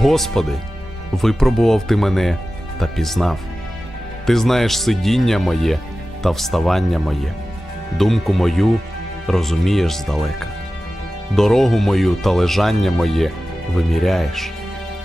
Господи, випробував ти мене та пізнав. Ти знаєш сидіння моє та вставання моє, думку мою розумієш здалека, дорогу мою та лежання моє виміряєш,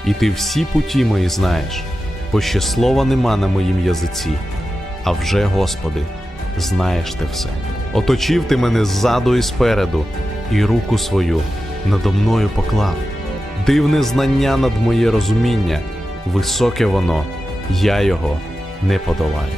і ти всі путі мої знаєш, бо ще слова нема на моїм язиці, а вже, Господи, знаєш ти все. Оточив ти мене ззаду і спереду, і руку свою надо мною поклав. Дивне знання над моє розуміння, високе воно, я його не подолаю.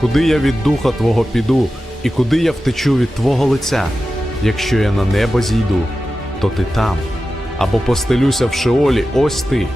Куди я від духа Твого піду, і куди я втечу від Твого лиця? Якщо я на небо зійду, то ти там, або постелюся в шеолі, ось ти,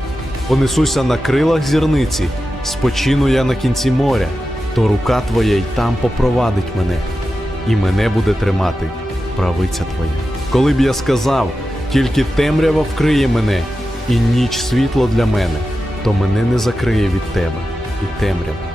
понесуся на крилах зірниці, спочину я на кінці моря, то рука Твоя й там попровадить мене, і мене буде тримати правиця Твоя. Коли б я сказав, тільки темрява вкриє мене, і ніч світло для мене, то мене не закриє від тебе і темрява,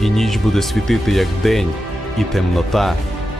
і ніч буде світити, як день, і темнота,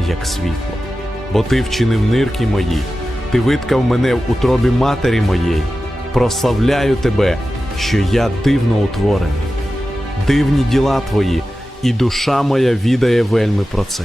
як світло. Бо ти вчинив нирки мої, ти виткав мене в утробі матері моєї. Прославляю тебе, що я дивно утворений. Дивні діла твої, і душа моя відає вельми про це,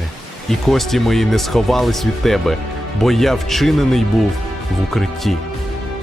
і кості мої не сховались від тебе, бо я вчинений був в укритті.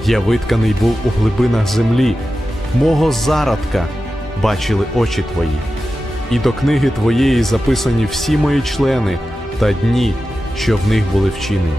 Я витканий був у глибинах землі, мого зародка бачили очі твої, і до книги твоєї записані всі мої члени та дні, що в них були вчинені,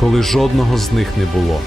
коли жодного з них не було.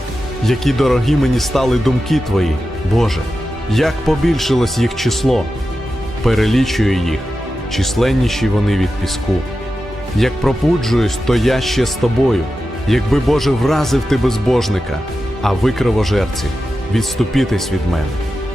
Які дорогі мені стали думки твої, Боже, як побільшилось їх число, перелічую їх, численніші вони від піску. Як пропуджуюсь, то я ще з тобою. Якби Боже вразив ти безбожника, а ви кривожерці, відступітесь від мене.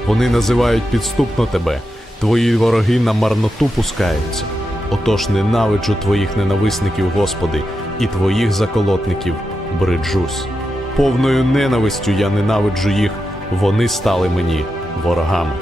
Вони називають підступно тебе, твої вороги на марноту пускаються. Отож ненавиджу твоїх ненависників, Господи, і твоїх заколотників бриджусь. Повною ненавистю я ненавиджу їх, вони стали мені ворогами.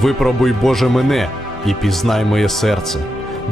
Випробуй, Боже, мене і пізнай моє серце,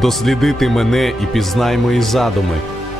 дослідити мене і пізнай мої задуми,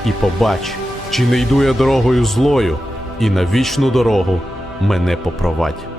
і побач, чи не йду я дорогою злою, і на вічну дорогу мене попровадь.